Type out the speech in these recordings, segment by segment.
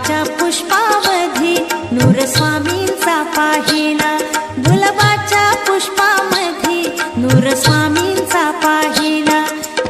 गुलाबाच्या पुष्पावधी नूर स्वामींचा पाहिला. गुलाबाच्या पुष्पामध्ये नूर स्वामींचा पाहिला.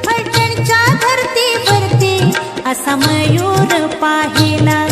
फटणच्या धरतीवरती असा मयूर पाहिला.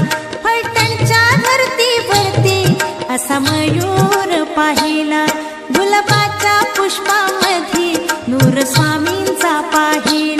फटणच्या धरतीवरती असा मयूर पाहिला. गुलाबाच्या पुष्पामध्ये नूर स्वामींचा पाहिला.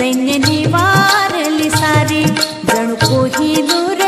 दैन्य निवारली सारी. जणू कोही दूर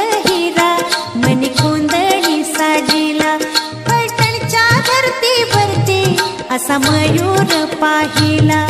असा मयूर पाहिला.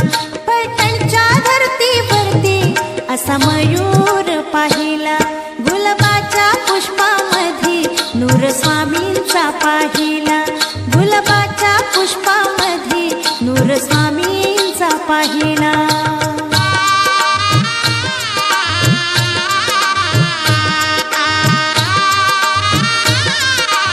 पैठणच्या धरतीवरती असा मयूर पाहिला. गुलाबाच्या पुष्पामध्ये नूर स्वामींचा पाहिला. गुलाबाच्या पुष्पामध्ये नूर स्वामींचा पाहिला.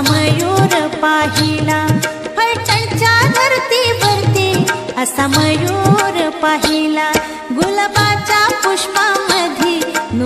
मयूर पाहिला. फळांच्या धरती भरती असा मयूर पाहिला. गुलाबाच्या पुष्पा